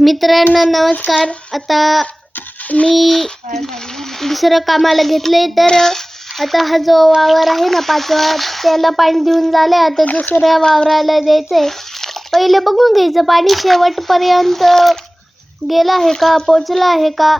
मित्रांनो नमस्कार. आता मी दुसरं कामाला घेतले तर आता हा जो वावर आहे ना पाचवा त्याला पाणी देऊन झालं आता दुसऱ्या वावराला द्यायचं आहे पहिले बघून घ्यायचं पाणी शेवटपर्यंत गेलं आहे का पोचलं आहे का?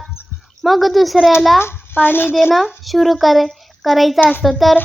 मग दुसऱ्याला पाणी देणं सुरू करे करायचं असतं. तर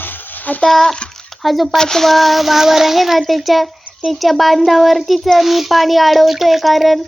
आता हा जो पाचवा वावर आहे ना त्याच्या त्याच्या बांधावरतीच मी पाणी अडवतो आहे कारण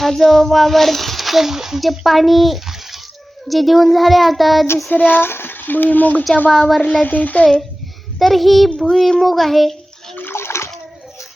हा जो वावर जे पाणी जे देऊन झाले आता दुसऱ्या भुईमुगच्या वावरला देतोय तर ही भुईमुग आहे.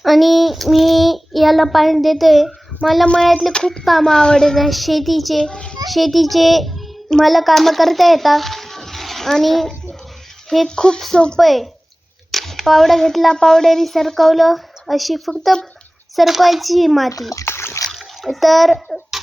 आणि मी याला पाणी देतोय. मला मळ्यातले खूप कामं आवडत आहे शेतीचे शेतीचे मला कामं करता येतात. आणि हे खूप सोपं आहे. पावडा घेतला पावड्याने सरकवलं अशी फक्त सरकवायची ही माती. तर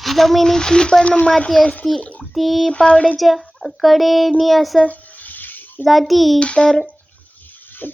जमिनीतली पण माती असती. ती पावड्याच्या कडेनी असं जाती. तर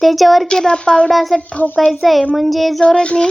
त्याच्यावरती ना पावडा असं ठोकायचा आहे म्हणजे जोराने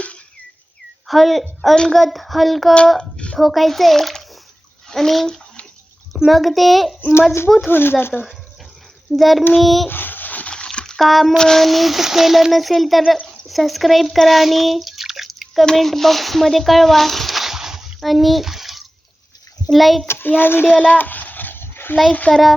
हल अलगत हलकं ठोकायचं आहे आणि मग ते मजबूत होऊन जातं. जर मी काम नीट केलं नसेल तर सबस्क्राईब करा आणि कमेंट बॉक्समध्ये कळवा. आणि लाईक ह्या व्हिडिओला लाईक करा.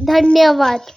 धन्यवाद.